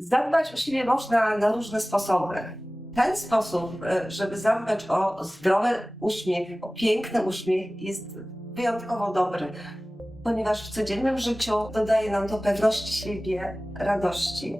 Zadbać o siebie można na różne sposoby. Ten sposób, e, żeby zadbać o zdrowy uśmiech, o piękny uśmiech, jest wyjątkowo dobry, ponieważ w codziennym życiu dodaje nam to pewności siebie, radości.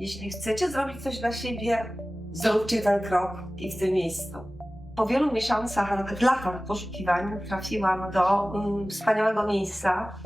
Jeśli chcecie zrobić coś dla siebie, zróbcie ten krok i w tym miejscu. Po wielu miesiącach, a nawet latach poszukiwań trafiłam do mm, wspaniałego miejsca,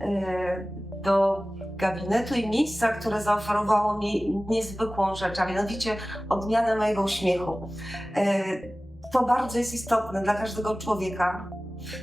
e, do gabinetu i miejsca, które zaoferowało mi niezwykłą rzecz, a mianowicie odmianę mojego uśmiechu. E, To bardzo jest istotne dla każdego człowieka,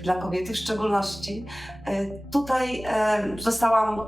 dla kobiety w szczególności. E, Tutaj zostałam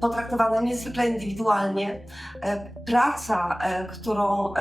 potraktowana niezwykle indywidualnie. Praca, którą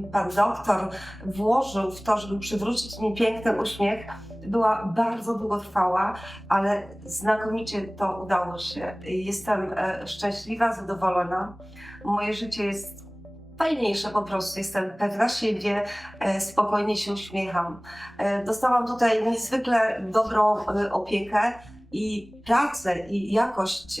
pan doktor włożył w to, żeby przywrócić mi piękny uśmiech, była bardzo długotrwała, ale znakomicie to udało się. Jestem e, szczęśliwa, zadowolona. Moje życie jest fajniejsze po prostu. Jestem pewna siebie, e, spokojnie się uśmiecham. E, Dostałam tutaj niezwykle dobrą opiekę i pracę i jakość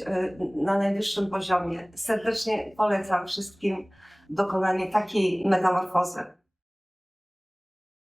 e, na najwyższym poziomie. Serdecznie polecam wszystkim dokonanie takiej metamorfozy.